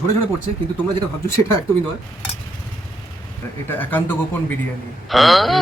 ঝরে ঝরে পড়ছে কিন্তু তোমরা যেটা ভাবছ সেটা একদমই নয়। এটা একান্ত গোপন বিরিয়ানি।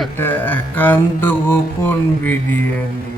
এটা একান্ত গোপন বিরিয়ানি।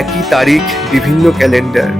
একই তারিখ বিভিন্ন ক্যালেন্ডার।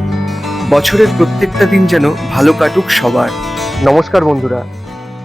বছরের প্রত্যেকটা দিন যেন ভালো কাটুক সবার। নমস্কার বন্ধুরা।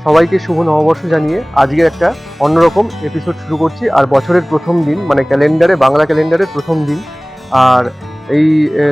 সবাইকে শুভ নববর্ষ জানিয়ে আজকে একটা অন্যরকম এপিসোড শুরু করছি। আর বছরের প্রথম দিন মানে ক্যালেন্ডারে বাংলা ক্যালেন্ডারের প্রথম দিন। আর এই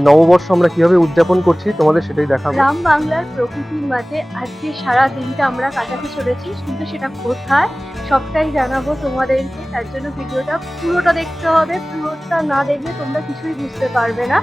নববর্ষ আমরা কীভাবে উদযাপন করছি তোমাদের সেটাই দেখাবো। গ্রাম বাংলার প্রকৃতির মাঝে আজকে সারা দিনটা আমরা কাটাতে চলেছি কিন্তু সেটা কোথায় সবটাই জানাব তোমাদেরকে। তার জন্য ভিডিওটা পুরোটা দেখতে হবে পুরোটা না দেখলে তোমরা কিছুই বুঝতে পারবে না।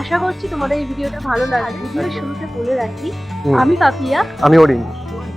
আশা করছি তোমাদের এই ভিডিওটা ভালো লাগবে। ভিডিওর শুরুতে বলে রাখি আমি পাপিয়া আমি অরিন।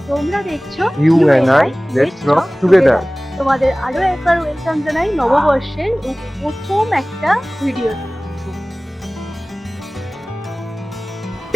তোমরা দেখছ you and I let's rock together তোমাদের আরও একবার ওয়েলকাম জানাই নববর্ষের এই প্রথম একটা ভিডিও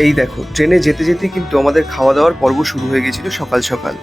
এই দেখো ট্রেনে যেতে যেতে কিন্তু আমাদের খাওয়া দাওয়ার পর্ব শুরু হয়ে গেছিল সকাল সকাল।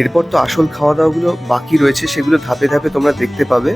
এরপর তো আসল খাওয়া দাওয়াগুলো বাকি রয়েছে সেগুলো ধাপে ধাপে তোমরা দেখতে পাবে।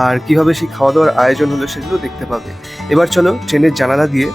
আর কীভাবে সেই খাওয়া দাওয়ার আয়োজন হলো সেগুলো দেখতে পাবে। এবার চলো ট্রেনের জানালা দিয়ে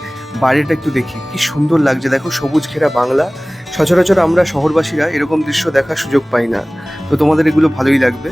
বাইরেটা একটু দেখি। কি সুন্দর লাগছে দেখো সবুজ ঘেরা বাংলা। সচরাচর আমরা শহরবাসীরা এরকম দৃশ্য দেখার সুযোগ পাই না। তো তোমাদের এগুলো ভালোই লাগবে।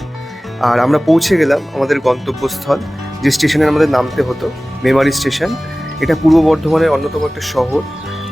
আর আমরা পৌঁছে গেলাম আমাদের গন্তব্যস্থল, যে স্টেশনে আমাদের নামতে হতো, মেমারি স্টেশন। এটা পূর্ব বর্ধমানের অন্যতম একটা শহর।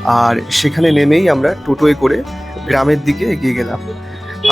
আর সেখানে নেমেই আমরা টোটোয় করে গ্রামের দিকে এগিয়ে গেলাম।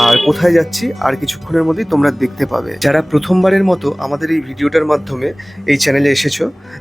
আর কোথায় যাচ্ছি আর কিছুক্ষণের মধ্যেই তোমরা দেখতে পাবে। যারা প্রথমবারের মতো আমাদের এই ভিডিওটার মাধ্যমে এই চ্যানেলে এসেছ,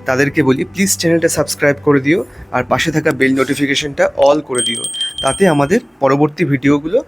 তাদেরকে বলি প্লিজ চ্যানেলটা সাবস্ক্রাইব করে দিও আর পাশে থাকা বেল নোটিফিকেশনটা অল করে দিও। তাতে আমাদের পরবর্তী ভিডিওগুলো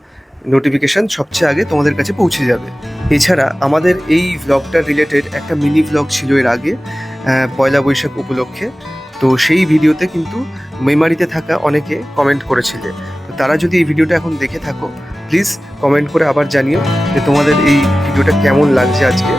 নোটিফিকেশন সবচেয়ে আগে তোমাদের কাছে পৌঁছে যাবে। এছাড়া আমাদের এই ভ্লগটার রিলেটেড একটা মিনি ভ্লগ ছিল এর আগে পয়লা বৈশাখ উপলক্ষে। তো সেই ভিডিওতে কিন্তু মেমারিতে থাকা অনেকে কমেন্ট করেছিলে। তো তারা যদি এই ভিডিওটা এখন দেখে থাকো প্লিজ কমেন্ট করে আবার জানিও যে তোমাদের এই ভিডিওটা কেমন লাগছে আজকে।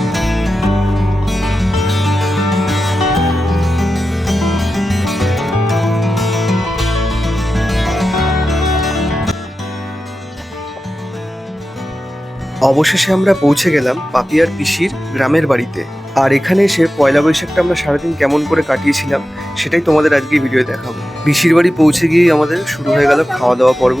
অবশেষে আমরা পৌঁছে গেলাম পাপিয়ার পিসির গ্রামের বাড়িতে। আর এখানে এসে পয়লা বৈশাখটা আমরা সারাদিন কেমন করে কাটিয়েছিলাম সেটাই তোমাদের আজকে ভিডিও দেখাবো। পিসির বাড়ি পৌঁছে গিয়েই আমাদের শুরু হয়ে গেল খাওয়া দাওয়া পর্ব।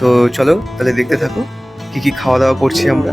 তো চলো তাহলে দেখতে থাকো কি কি খাওয়া দাওয়া করছি আমরা।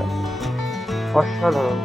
অসাধারণ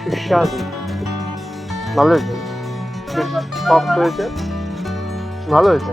সুস্বাদু ভালো হয়েছে? সফট হয়েছে? ভালো হয়েছে?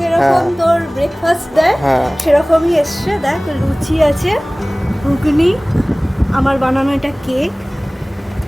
যেরকম তোর ব্রেকফাস্ট দেয় হ্যাঁ। সেরকমই এসছে। দেখ লুচি আছে ঘুগনি আমার বানানো এটা কেক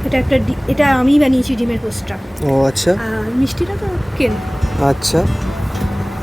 এটা একটা এটা আমি বানিয়েছি ডিমের পোস্টটা। ও আচ্ছা। মিষ্টিটা তো কেন? আচ্ছা।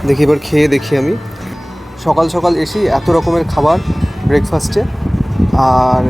দেখি এবার খেয়ে দেখি আমি। সকাল সকাল এসি এত রকমের খাবার ব্রেকফাস্টে আর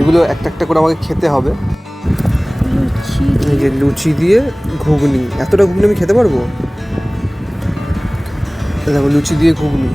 এগুলো একটা একটা করে আমাকে খেতে হবে। এই যে লুচি দিয়ে ঘুগনি। এতটা ঘুগনি আমি খেতে পারব? দেখো লুচি দিয়ে ঘুগনি।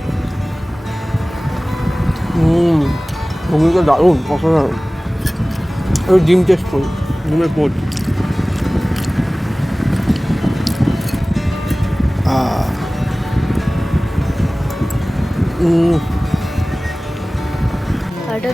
ঘুগনিটা দারুণ অসাধারণ। আমি ডিম টেস্ট করি। ডিমের পোট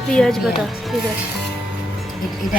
পেঁয়াজ বাটা ঠিক আছে।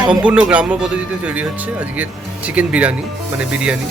সম্পূর্ণ গ্রাম্য পদ্ধতিতে তৈরি হচ্ছে। আজকে চিকেন বিরিয়ানি মানে বিরিয়ানি।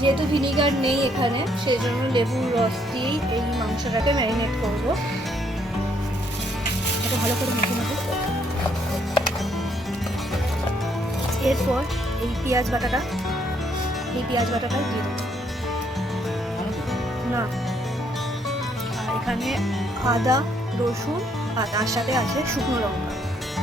যেহেতু ভিনিগার নেই এখানে সেই জন্য লেবুর রস দিয়েই এই মাংসটাকে ম্যারিনেট করব। এটা ভালো করে মেখে নেব। এরপর এই পেঁয়াজ বাটাটা এই পেঁয়াজ বাটাটা দিয়ে দেবো। না আর এখানে আদা রসুন আর তার সাথে আছে শুকনো লঙ্কা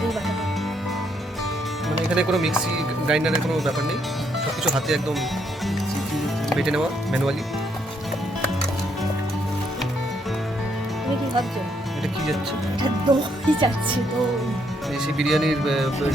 এই বাটাটা। মানে এখানে কোনো মিক্সি গ্রাইন্ডারের কোনো ব্যাপার নেই? সব কিছু হাতে একদম বেটে নেওয়া ম্যানুয়ালি? তুমি কি ভাবছ? এটা কি যাচ্ছে? এটা দই যাচ্ছে দই সেই বিরিয়ানির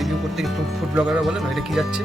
রিভিউ করতে ফুড ব্লগাররা বলে না এটা কি যাচ্ছে?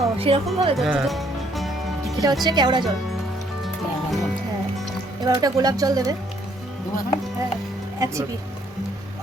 ও সেরকম ভাবে যাচ্ছে হ্যাঁ। এটা হচ্ছে কেওড়া জল। হ্যাঁ এবার ওটা গোলাপ জল দেবে। হ্যাঁ এক চিপি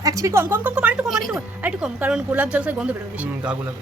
এক চিপি কম কম কম কম আরেকটু কম আরেকটু কম, আরেকটু কম কারণ গোলাপ জলসায় গন্ধ বেরোবে বেশি। গা গোলাপে।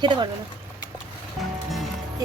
খেতে পারবে না।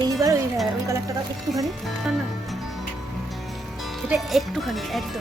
এইবার ওই হ্যাঁ ওই কালারটা দাও একটুখানি। না, না। এটা একটুখানি একদম।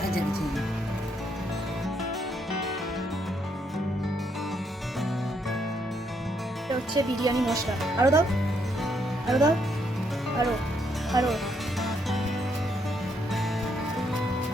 হচ্ছে বিরিয়ানি মশলা। আরও দাও। আরও দাও। আরও আরও।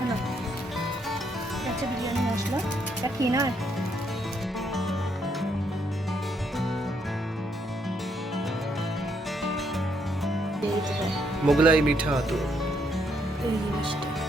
আরও। এটা হচ্ছে বিরিয়ানি মশলা। এটা কেনা এই মোগলাই মিঠা তো এই জিনিসটা।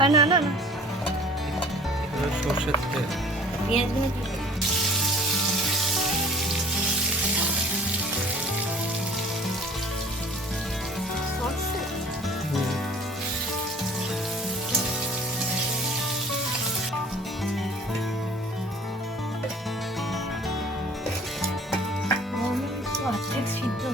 আর না না না সর্ষের তেল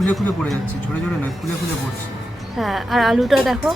খুলে খুলে পড়ে যাচ্ছে ঝরে ঝরে নয় খুলে খুলে পড়ছে। হ্যাঁ আর আলুটা দেখো।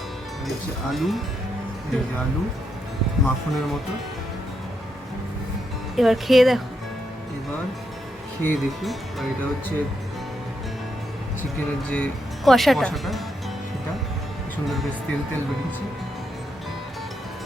এই আলু এই যে আলু মাখনের মতো। এবার খেয়ে দেখো। এবার খেয়ে দেখি আর এটা হচ্ছে চিকেনের যে কষাটা। কষাটা সেটা। সুন্দর বেশ তেল তেল বেরিয়েছে।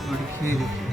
এবার খেয়ে দেখি।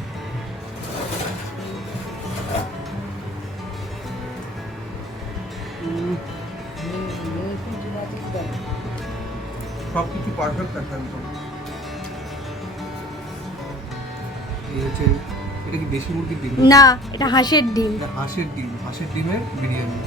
সব কিছু পারফেক্ট এই হচ্ছে এটা কি দেশি মুরগির ডিম? না এটা হাঁসের ডিম। এটা হাঁসের ডিম হাঁসের ডিমের বিরিয়ানি।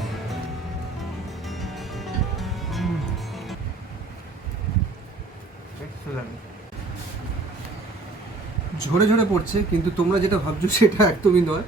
ঝরে ঝরে পড়ছে কিন্তু তোমরা যেটা ভাবছ সেটা একদমই নয়।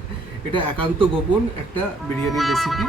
এটা একান্ত গোপন একটা বিরিয়ানির রেসিপি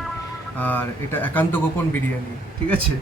আর এটা একান্ত গোপন বিরিয়ানি ঠিক আছে?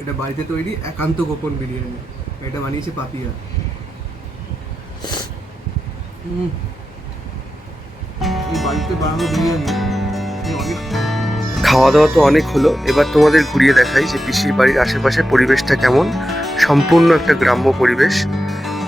এটা বাড়িতে তৈরি একান্ত গোপন বিরিয়ানি। এটা বানিয়েছে পাপিয়া। বাড়িতে বানানো বিরিয়ানি খাওয়া দাওয়া তো অনেক হলো। এবার তোমাদের ঘুরিয়ে দেখাই যে পিসির বাড়ির আশেপাশে পরিবেশটা কেমন। সম্পূর্ণ একটা গ্রাম্য পরিবেশ।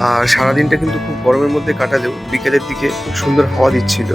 আর সারাদিনটা কিন্তু খুব গরমের মধ্যে কাটালেও বিকেলের দিকে খুব সুন্দর হাওয়া দিচ্ছিল।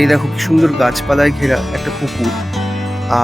এই দেখো কি সুন্দর গাছপালায় ঘেরা একটা পুকুর।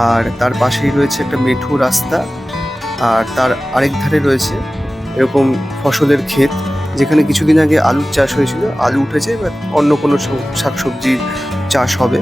আর তার পাশেই রয়েছে একটা মেঠো রাস্তা। আর তার আরেক ধারে রয়েছে এরকম ফসলের ক্ষেত, যেখানে কিছুদিন আগে আলুর চাষ হয়েছিল। আলু উঠেছে, এবার অন্য কোনো সব- শাকসবজির চাষ হবে।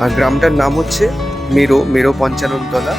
আর গ্রামটার নাম হচ্ছে মেরো মেরো পঞ্চাননতলা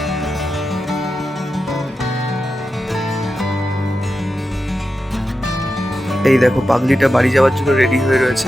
এই দেখো, পাগলিটা বাড়ি যাওয়ার জন্য রেডি হয়ে রয়েছে।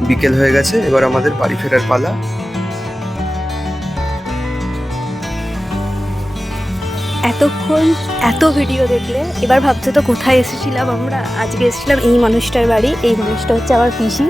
বিকেল হয়ে গেছে, এবার আমাদের বাড়ি ফেরার পালা। এতক্ষণ এত ভিডিও দেখলে, এবার ভাবছ তো কোথায় এসেছিলাম আমরা? আজকে এসেছিলাম এই মানুষটার বাড়ি। এই মানুষটা হচ্ছে আমার পিসি।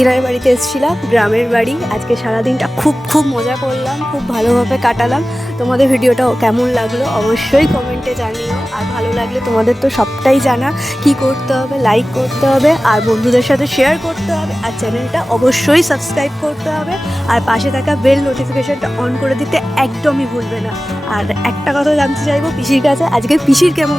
এনার বাড়িতে এসেছিলাম গ্রামের বাড়ি। আজকে সারাদিনটা খুব খুব মজা করলাম খুব ভালোভাবে কাটালাম। তোমাদের ভিডিওটা কেমন লাগল অবশ্যই কমেন্টে জানিও। আর ভালো লাগলে তোমাদের তো সবটাই জানা কি করতে হবে লাইক করতে হবে আর বন্ধুদের সাথে শেয়ার করতে হবে আর চ্যানেলটা অবশ্যই সাবস্ক্রাইব করতে হবে। আর পাশে থাকা বেল নোটিফিকেশানটা অন করে দিতে একদমই ভুলবে না। আর একটা কথা জানতে চাইব পিসির কাছে আজকে পিসির কেমন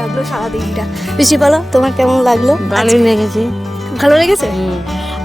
লাগল সারাদিনটা? পিসি বলো তোমার কেমন লাগল? ভালোই লেগেছে। ভালো লেগেছে?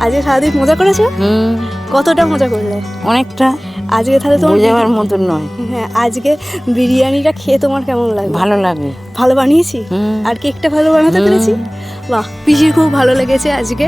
আজকে সারাদিন মজা করেছ? কতটা মজা করলে? অনেকটা। আজকে তাহলে তোমার বোঝাবার মতন নয়। হ্যাঁ আজকে বিরিয়ানিটা খেয়ে তোমার কেমন লাগে ভালো লাগে। ভালো বানিয়েছি? আর কেকটা ভালো বানাতে। পেরেছি? বাহ পিসির খুব ভালো লেগেছে আজকে।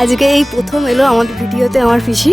আজকে এই প্রথম এলো আমার ভিডিওতে আমার পিসি।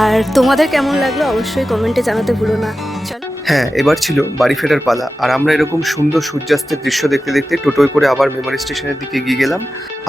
আর তোমাদের কেমন লাগল অবশ্যই কমেন্টে জানাতে ভুলো না। চলো। হ্যাঁ এবার ছিল বাড়ি ফেরার পালা। আর আমরা এরকম সুন্দর সূর্যাস্তের দৃশ্য দেখতে দেখতে টোটোয় করে আবার মেমোরি স্টেশনের দিকে গিয়ে গেলাম।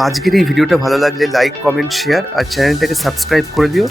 আজকের এই ভিডিওটা ভালো লাগলে লাইক কমেন্ট শেয়ার আর চ্যানেলটাকে সাবস্ক্রাইব করে দিও।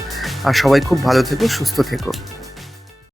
আর সবাই খুব ভালো থেকো, সুস্থ থেকো।